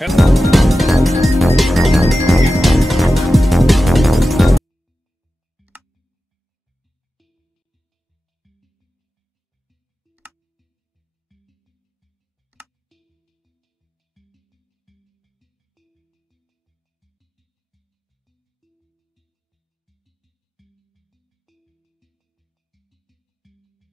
Ken?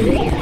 Yeah.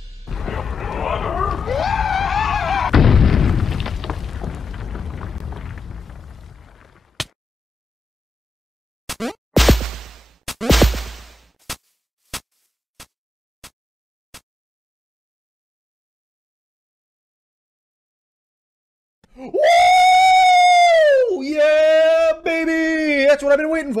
What I've been waiting for.